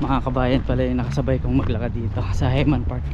mga kabayan pala yung nakasabay kong maglakad dito sa Heman Park.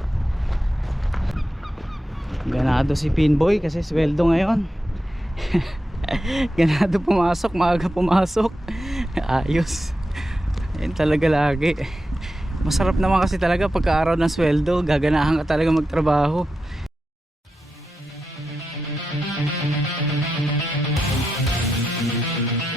Ganado si Pinboy kasi sweldo ngayon. Ganado pumasok maaga pumasok. Ayos. Yun talaga lagi. Masarap naman kasi talaga pagka araw ng sweldo gaganahan ka talaga magtrabaho.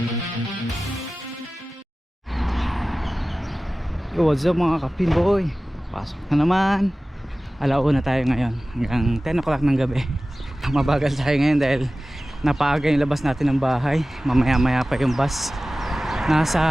Yo, what's up mga kapin boy? Pasok na naman. Alauna tayo ngayon. Hanggang 10 o'clock ng gabi. Mabagal tayo ngayon dahil napaaga yung labas natin ng bahay. Mamaya maya pa yung bus. Nasa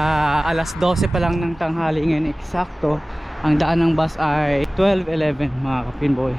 alas 12 pa lang ng tanghali ngayon eksakto. Ang daan ng bus ay 12.11 mga kapin boy.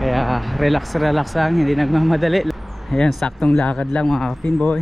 Kaya relax relax lang hindi nagmamadali. Ayan saktong lakad lang mga kapin boy.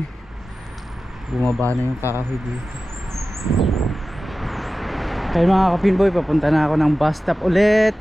Bumaba na yung kahoy dito kaya mga kapinboy, papunta na ako ng bus stop ulit.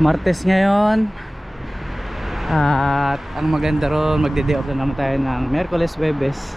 Martes ngayon. At ang maganda ron, magde-day off na naman tayo ng Merkules, Webes.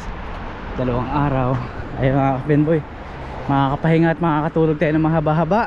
Dalawang araw. Ayun mga kapinboy, makakapahinga at makakatulog tayo ng mahaba-haba.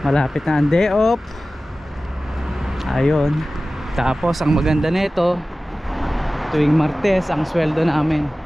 Malapit na ang day off. Ayun. Tapos ang maganda nito, tuwing Martes ang sweldo namin.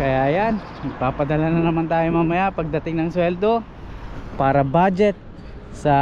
Kaya yan, papadala na naman tayo mamaya pagdating ng sweldo para budget sa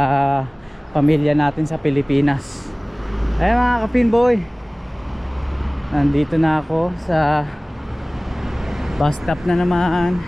pamilya natin sa Pilipinas. Ayun mga kapinboy, nandito na ako sa bus stop na naman.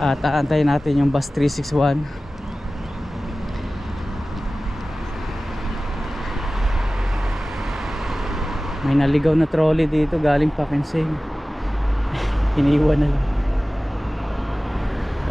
At aantayin natin yung bus 361 may naligaw na trolley dito galing Pakinsing iniwan na lang.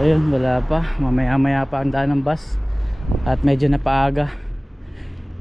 Ayun wala pa. Mamaya maya pa ang daan ng bus. At medyo napaaga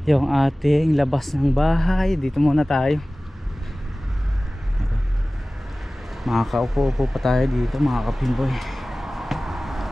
yung ating labas ng bahay. Dito muna tayo. Makakaupo-upo pa tayo dito mga kapimboy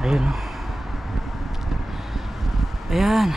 ayun. Oh. ayan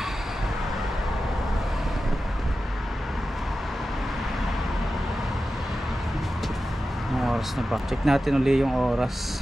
Anong oras na ba? Check natin uli yung oras.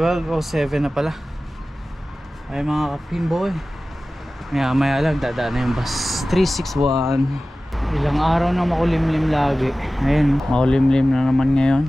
12.07 na pala. Ay mga kapinboy maya maya lang dadaan na yung bus. 361 ilang araw na makulimlim lagi. Ayun makulimlim na naman ngayon.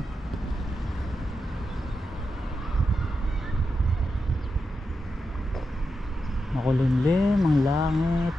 Makulimlim ang langit.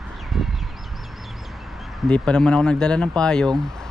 Hindi pa naman ako nagdala ng payong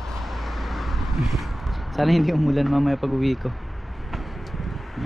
sana hindi umulan mamaya pag uwi ko.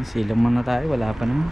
Silang muna tayo wala pa naman.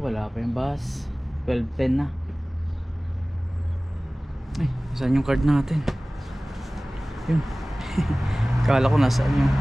Wala pa yung bus. 12.10 na. Ay saan yung card natin? Yun. Kala ko nasaan yung,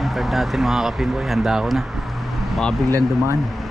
yung card natin mga kapinboy. Handa ako na. Baka biglang dumaan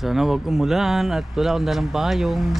sana wag umulan at wala akong dalang payong.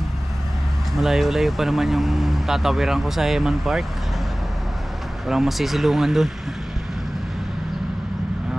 Malayo-layo pa naman yung tatawiran ko sa Heman Park. Walang masisilungan dun.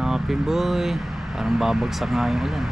Ah pimboy parang babagsak nga yung ulan.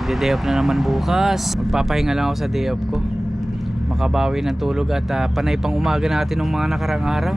Magde-day off na naman bukas. Magpapahinga lang ako sa day off ko. Makabawi ng tulog at ah, panay pang umaga natin ng mga nakarang araw.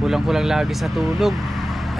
Kulang-kulang lagi sa tulog.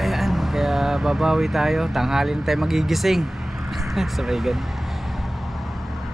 Ayan kaya babawi tayo tanghali na tayo magigising. Sabay ganun.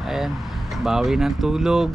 Ayan bawi ng tulog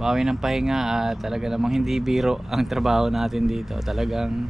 bawi ng pahinga at talaga namang hindi biro ang trabaho natin dito. Talagang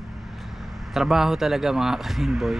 trabaho talaga mga kaminboy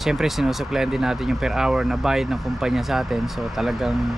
syempre sinusuklayan din natin yung per hour na bayad ng kumpanya sa atin. So talagang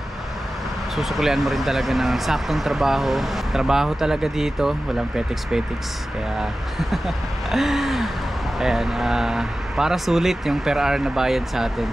susuklian mo rin talaga ng saktong trabaho. Trabaho talaga dito walang petix petix kaya ayan ah, para sulit yung per hour na bayad sa atin.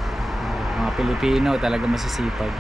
Mga Pilipino talaga masisipag.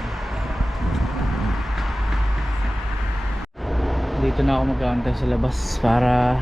Dito na ako mag-aantay sa labas para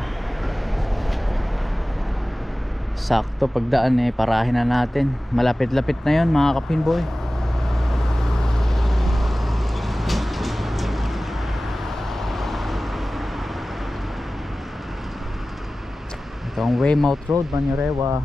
sakto pagdaan eh parahin na natin. Malapit-lapit na yon mga kapinboy ito ang Waymouth Road Manurewa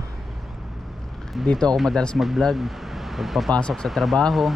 dito ako madalas mag vlog pagpapasok sa trabaho.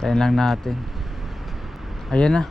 Tayin lang natin. Ayan na.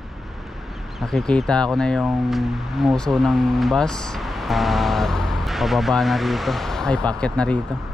Nakikita ako na yung muso ng bus. At pababa na rito. Ay packet na rito.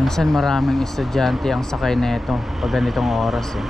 minsan maraming estudyante ang sakay nito pag ganitong oras eh.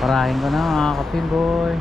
Parahin ko na mga kapimboy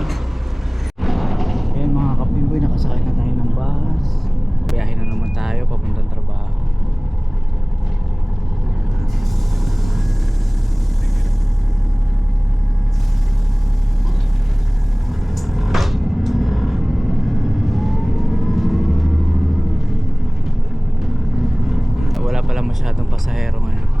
pasahero ngayon.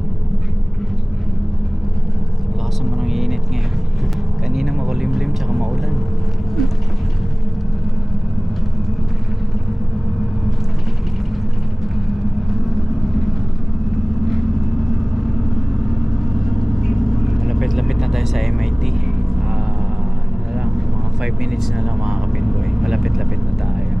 minutes na lang mga kapinboy. Malapit-lapit na tayo.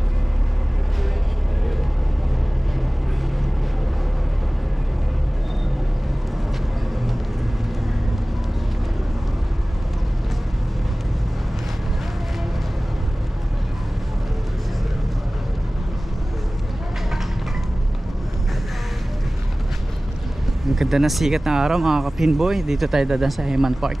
Ganda na sikat ng araw mga kapinboy. Dito tayo dadan sa Heman Park.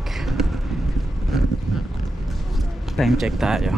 Time check tayo.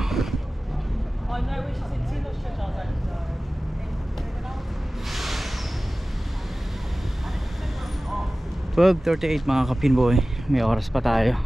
12.38 mga kapinboy May oras pa tayo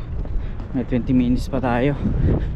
May 20 minutes pa tayo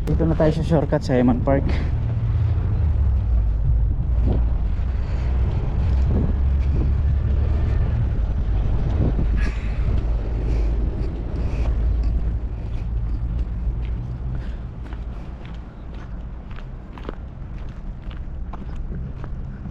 Dito na tayo sa shortcut sa Heman Park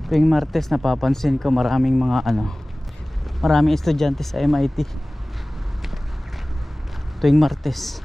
Tuwing Martes napapansin ko maraming mga ano Maraming estudyante sa MIT Tuwing Martes.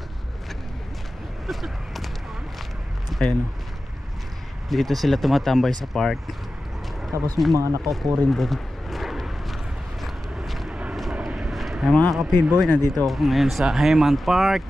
Ayun o. Dito sila tumatambay sa park. Tapos may mga nakaupo rin doon Ay mga kapinboy Nandito ako ngayon sa Hyman Park.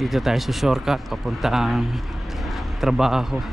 Dito tayo sa shortcut Papuntang trabaho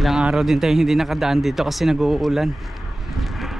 Ilang araw din tayo hindi nakadaan dito kasi nag-uulan.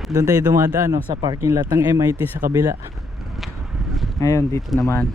Doon tayo dumadaan no, sa parking lot ng MIT sa kabila. Ngayon dito naman.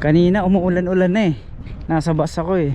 Kanina umuulan-ulan na eh. Nasa bus ako eh.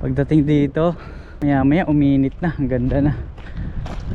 Pagdating dito maya maya uminit na. Ang ganda na.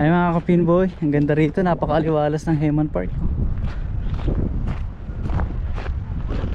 Ay mga kapinboy ang ganda rito. Napakaliwalas ng Heman Park.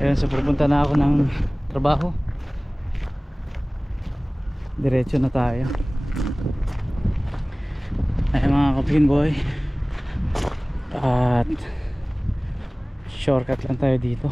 Ayun so pupunta na ako ng trabaho diretso na tayo. Ay mga kapinboy at shortcut lang tayo dito.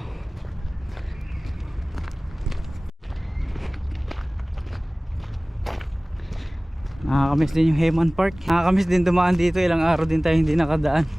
Nakakamiss din yung Heman Park. Nakakamiss din dumaan dito. Ilang araw din tayo hindi nakadaan.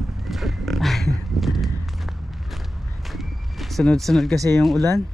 Sunod sunod kasi yung ulan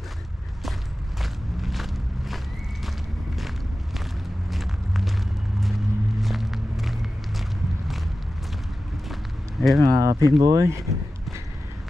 Ayun mga pinboy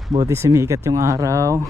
Buti sumikat yung araw.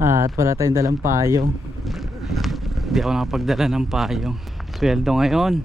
At wala tayong dalang payong. Hindi ako nakapagdala ng payong. Sweldo ngayon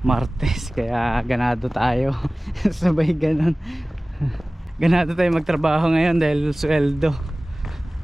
Martes Kaya ganado tayo. Sabay ganon Ganado tayo magtrabaho ngayon dahil sweldo.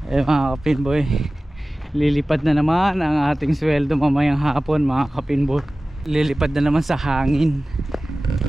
Eh mga kapinboy Lilipad na naman ang ating sweldo mamayang hapon mga kapinboy Lilipad na naman sa hangin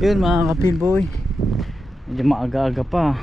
yun mga kapinboy medyo maaga-aga pa.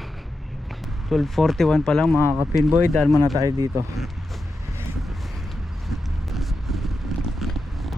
12.41 pa lang mga kapinboy dahil na tayo dito.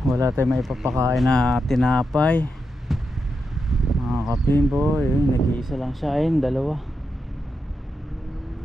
Wala tayong maipapakain na tinapay. Mga kapinboy yun, nag-iisa lang siya. Ayun dalawa.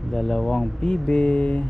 Dalawang pibe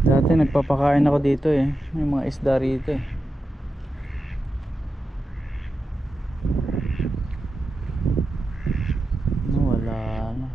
dati nagpapakain ako dito eh. May mga isda rito eh wala na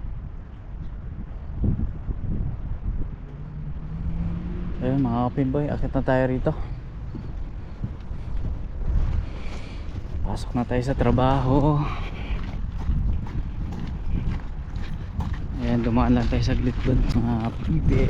ayun mga kapinboy akit na tayo rito. Pasok na tayo sa trabaho. Ayan dumaan lang tayo saglit doon mga pibe.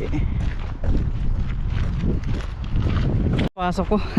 Pasok ko.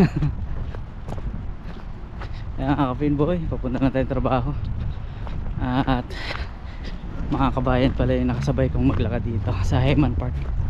Ayan mga kapinboy papunta na tayo trabaho. At mga kabayan pala yung nakasabay kong maglakad dito sa Heman Park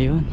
ayun.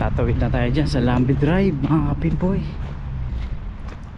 Tatawid na tayo dyan sa Lambi Drive mga kapinboy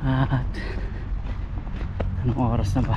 at anong oras na ba?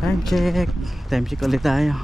Time check. Time check ulit tayo.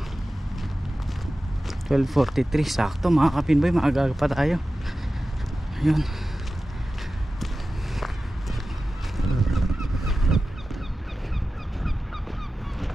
12.43 sakto mga kapinboy maaga pa tayo. Ayun.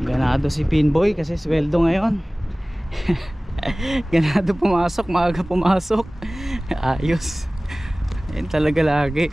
Ganado si Pinboy kasi sweldo ngayon ganado pumasok maaga pumasok. Ayos. Yun talaga lagi.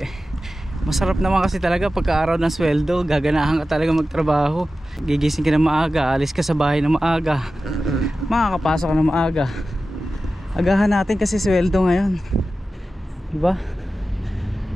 Masarap naman kasi talaga pagka araw ng sweldo gaganahan ka talaga magtrabaho. Gigising ka na maaga alis ka sa bahay na maaga. Makakapasok ka na maaga. Agahan natin kasi sweldo ngayon. Diba?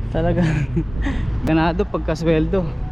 Talaga. Ganado pagka sweldo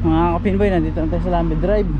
mga kapinboy nandito na tayo sa Lambi Drive.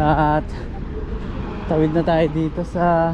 At Tawid na tayo dito sa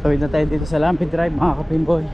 Tawid na tayo dito sa Lampid Drive mga kapinboy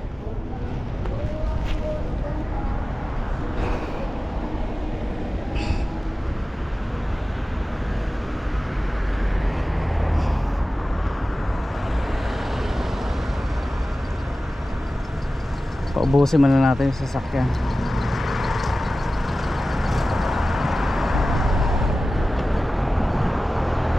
Paubusin muna natin yung sasakyan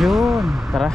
Yun, tara.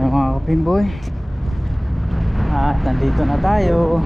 Ayan kapinboy. At nandito na tayo.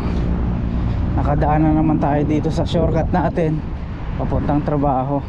Nakadaan na naman tayo dito sa shortcut natin. Papuntang trabaho.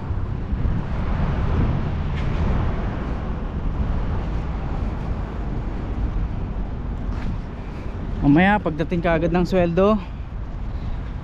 Mamaya pagdating ka agad ng sweldo,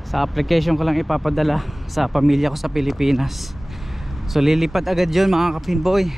sa application ko lang ipapadala sa pamilya ko sa Pilipinas so lilipat agad yun mga kapinboy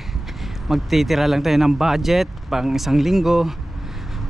magtitira lang tayo ng budget pang isang linggo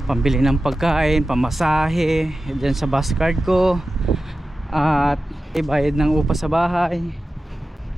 pambili ng pagkain, pamasahe dyan sa bus card ko at ibayad ng upa sa bahay.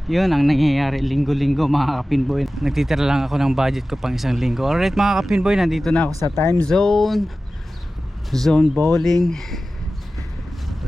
Yun ang nangyayari linggo-linggo mga kapinboy. Nagtitira lang ako ng budget ko pang isang linggo. Alright mga kapinboy nandito na ako sa time zone zone bowling.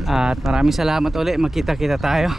At maraming salamat ulit. Magkita kita tayo.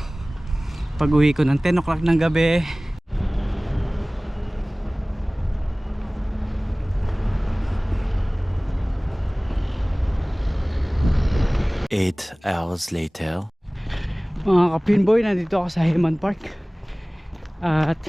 Pag uwi ko ng 10 o'clock ng gabi Eight hours later. Mga kapinboy Nandito ako sa Heman Park. At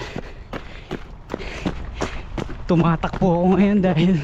Tumatakbo ako ngayon dahil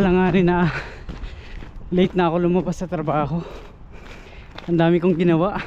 Alanganin na Late na ako lumabas sa trabaho. Ang dami kong ginawa.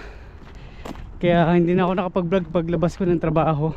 Kaya hindi na ako nakapag vlog paglabas ko ng trabaho.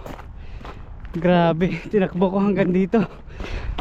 Grabe, tinakbo ko hanggang dito.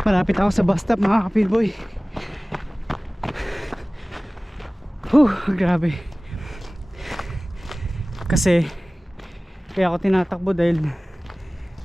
Malapit ako sa bus stop mga kapinboy Huh, grabe. Kasi Kaya ako tinatakbo dahil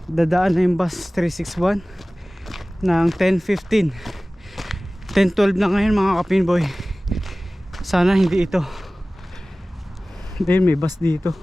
Dadaan na yung bus 361 Ng 10.15 10.12 na ngayon mga kapinboy Sana hindi ito. Dahil may bus dito.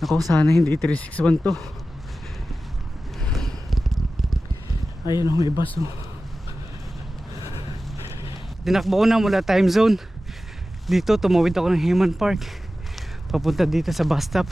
Ako sana hindi 361 to. Ayun oh, may bus oh. Dinakbo ko na mula time zone Dito tumawid ako ng Heman Park. Papunta dito sa bus stop.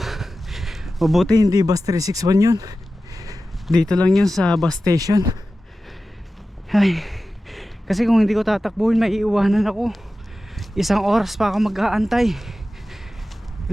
Mabuti hindi bus 361 yun. Dito lang yun sa bus station. Ay Kasi kung hindi ko tatakbuhin Maiiwanan ako. Isang oras pa ako mag-aantay.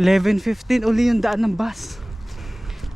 11.15 uli yung daan ng bus.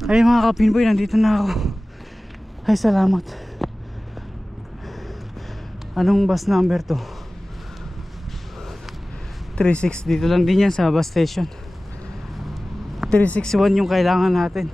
Ay mga kapinboy Nandito na ako. Ay salamat. Anong bus number to? 36 dito lang din yan sa bus station. 361 yung kailangan natin.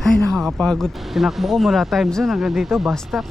Ay nakakapagod. Tinakbo ko mula time zone hanggang dito bus stop.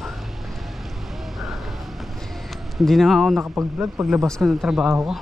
Hindi na nga ako nakapag vlog paglabas ko ng trabaho ko.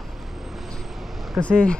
Kasi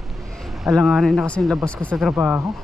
alanganin na kasi yung labas ko sa trabaho.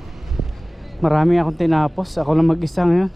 Marami akong tinapos. Ako lang mag isa ngayon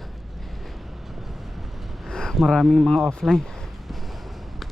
maraming mga offline.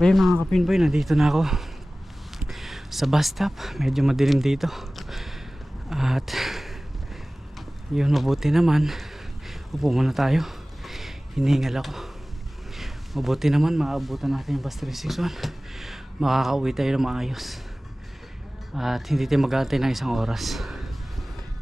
Ay mga kapinboy nandito na ako sa bus stop medyo madilim dito. At yun mabuti naman. Upo muna tayo. Hiningal ako. Mabuti naman maabutan natin yung bus 361 makakauwi tayo ng maayos. At hindi tayo mag-aantay ng isang oras.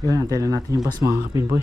Yun antay na natin yung bus mga kapinboy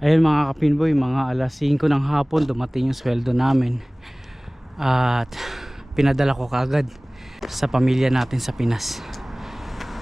ayun mga kapinboy mga alas 5 ng hapon dumating yung sweldo namin. At pinadala ko kagad sa pamilya natin sa Pinas.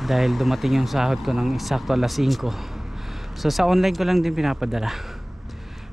Dahil dumating yung sahod ko ng eksakto alas 5 so sa online ko lang din pinapadala.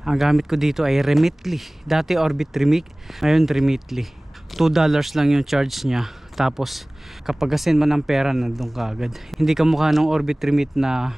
Ang gamit ko dito ay Remitly. Dati Orbit Remit ngayon Remitly. 2 dollars lang yung charge niya. Tapos kapag send mo ng pera nandun ka agad. Hindi ka mukha ng Orbit Remit na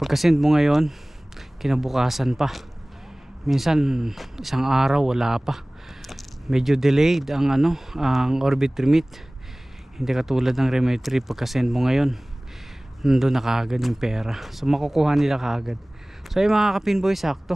pagka-send mo ngayon kinabukasan pa. Minsan isang araw wala pa medyo delayed ang ano ang orbit remit. Hindi katulad ng remitry pagka send mo ngayon. Nandun na kaagad yung pera. So makukuha nila kaagad. So yung mga kapinboy sakto.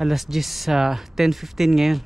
Alas 10 sa 10.15 ngayon.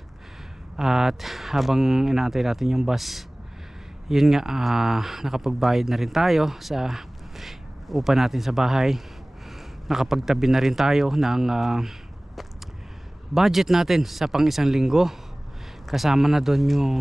At habang inaantay natin yung bus yun nga ah, nakapagbayad na rin tayo sa upa natin sa bahay. Nakapagtabi na rin tayo ng ah, budget natin sa pang isang linggo kasama na doon yung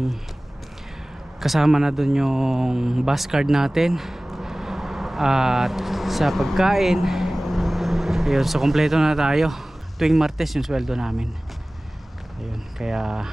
kasama na doon yung bus card natin. At sa pagkain ayun so kompleto na tayo. Tuwing martes yung sweldo namin. Ayun kaya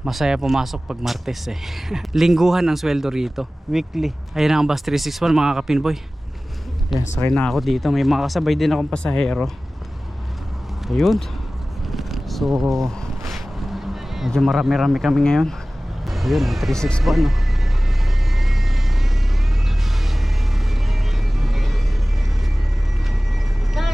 masaya pumasok pag martes eh. Lingguhan ang sweldo rito. Weekly. Ayun ang bus 361 mga kapinboy yan sakay na ako dito. May mga kasabay din akong pasahero. Ayun. So medyo marami rami kami ngayon. Ayun ang 361 no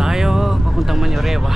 tayo papuntang Manyorewa.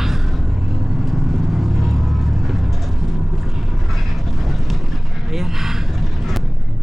Ayan.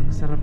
Sarap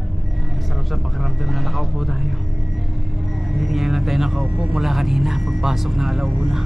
sarap sa pakiramdam na nakaupo tayo. Hindi ngayon lang tayo nakaupo mula kanina pagpasok ng alauna.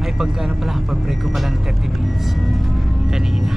Ay pag ano pala pag break ko pala ng 30 minutes kanina.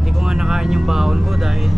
Hindi ko nga nakain yung baon ko dahil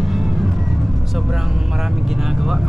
sobrang maraming ginagawa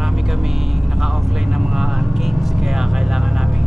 marami kami naka-offline ng mga arcades kaya kailangan namin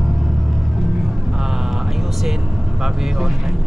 ah, ayusin bago yung online.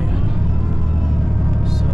Ayan. so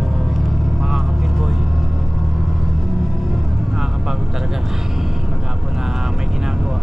mga kapitboy nakakapagod talaga maghapon na may ginagawa.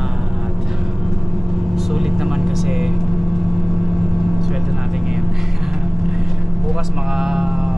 At sulit naman kasi sweldo natin ngayon. Bukas mga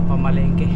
pamalengke.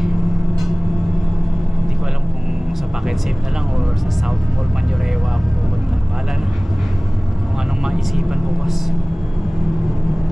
Hindi ko alam kung sa Packet Save na lang or sa South Mall Manyorewa ako pupunta bahala na. Kung anong maisipan bukas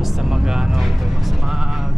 basta mag ano ako mas mag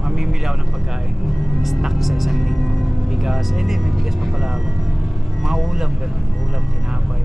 mamimili ako ng pagkain. Stock sa isang linggo. Bigas. Eh hindi may bigas pa pala ako. Mga ulam ganun. Ulam tinapay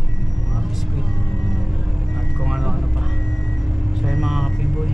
mga biskuit at kung ano ano pa. So yun mga kapimboy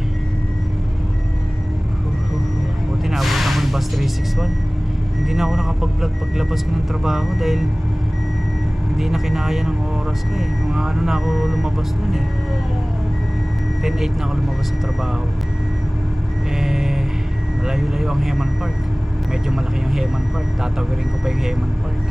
buti na abutan ko yung bus 361 hindi na ako nakapag-vlog paglabas ko ng trabaho dahil hindi na kinaya ng oras ko eh. Mga ano na ako lumabas nun eh. 10-8 na ako lumabas sa trabaho. Eh malayo-layo ang Heman Park. Medyo malaki yung Heman Park. Tatawirin ko pa yung Heman Park.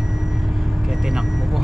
Kaya tinakbo ko.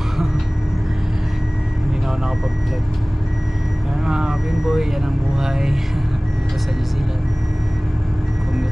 Hindi na ako nakapag-vlog. Kaya mga pinboy yan ang buhay. Dito sa New Zealand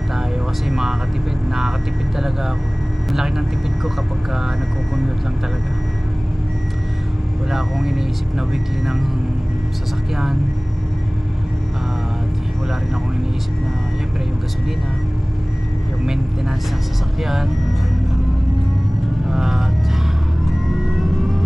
tayo kasi makakatipid nakakatipid talaga ako. Laki ng tipid ko kapag uh, nagko-commute lang talaga. Wala akong iniisip na weekly ng sasakyan. At wala rin akong iniisip na syempre yung gasolina yung maintenance ng sasakyan. At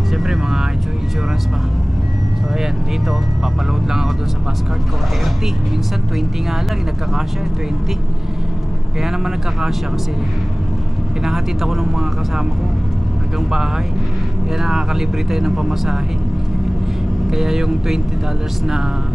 syempre mga insu- insurance pa. So ayan dito papaload lang ako dun sa bus card ko. 30 minsan 20 nga lang eh, nagkakasya 20 kaya naman nagkakasya kasi pinahatid ako ng mga kasama ko hanggang bahay. Kaya nakakalibre tayo ng pamasahe. Kaya yung 20 dollars na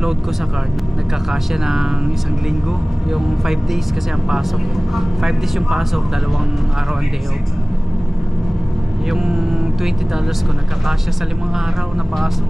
load ko sa card nagkakasya ng isang linggo. Yung 5 days kasi ang pasok. 5 days yung pasok dalawang araw ang day off. Yung 20 dollars ko nagkakasya sa limang araw na pasok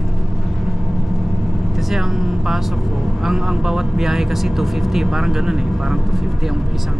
kasi ang pasok ko ang ang bawat biyahe kasi 250 parang ganun eh. Parang 250 ang isang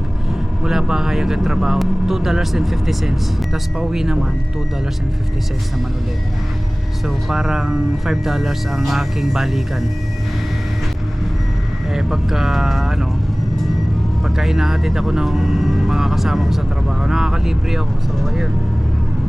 mula bahay hanggang trabaho. 2 dollars and 50 cents. Tapos pauwi naman 2 dollars and 50 cents naman ulit. So parang 5 dollars ang aking balikan. Eh pagka ano pagka hinahatid ako ng mga kasama ko sa trabaho nakakalibre ako. So ayun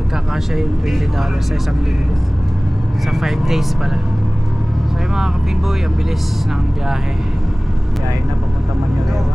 nagkakasya yung 20 dollars sa isang linggo. Sa 5 days pala mga kapinboy ang bilis ng biyahe. Biyahe na papunta Manyarewa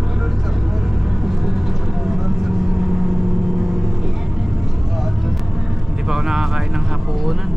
hindi pa ako nakakain ng hapunan.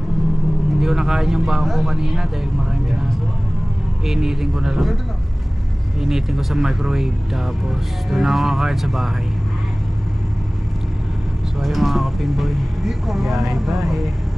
Hindi ko nakain yung baon ko kanina dahil maraming ginagawa initin ko na lang. Initin ko sa microwave tapos doon ako kakain sa bahay. So ayun mga kapimboy biyahe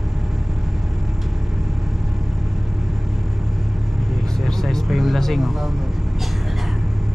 nag-exercise pa yung lasing oh.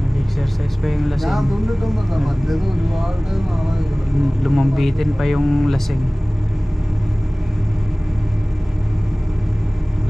Nag-exercise pa yung lasing. Lumambitin pa yung lasing.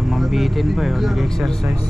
Lumambitin pa yun nag-exercise.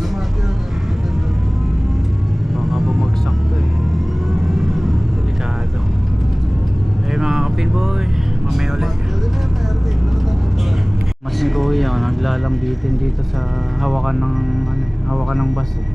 Baka bumagsak to eh. Delikado. Ay mga kapinboy mamaya ulit mas ni kuya naglalambitin dito sa hawakan ng ano, hawakan ng bus eh.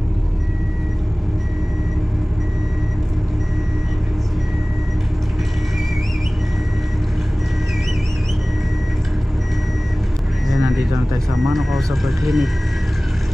Ayan, nandito na tayo sa Manukau sa Clinic.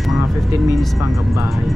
Mga 15 minutes pa hanggang bahay.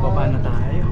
Baba na tayo.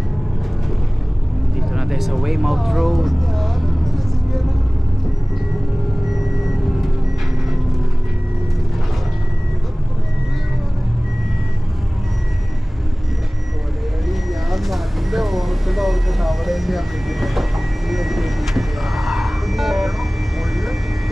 Dito na tayo sa Weymouth Road.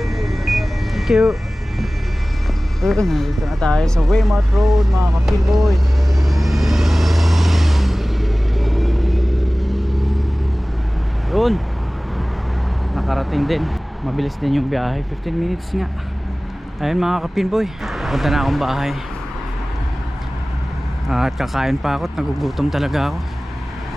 Thank you. Ayun, nandito na tayo sa Weymouth Road mga kapimboy. Yun. Nakarating din. Mabilis din yung biyahe. 15 minutes nga. Ayun mga kapinboy. Punta na akong bahay. At kakain pa ako at nagugutom talaga ako.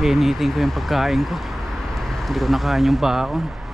Initin ko yung pagkain ko. Hindi ko nakain yung baon.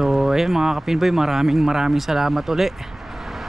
So ayun mga kapinboy maraming maraming salamat uli.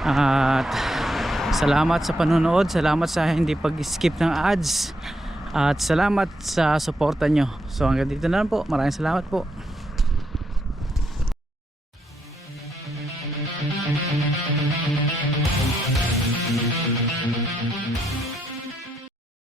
At salamat sa panonood. Salamat sa hindi pag-skip ng ads. At salamat sa suporta nyo. So hanggang dito na lang po. Maraming salamat po.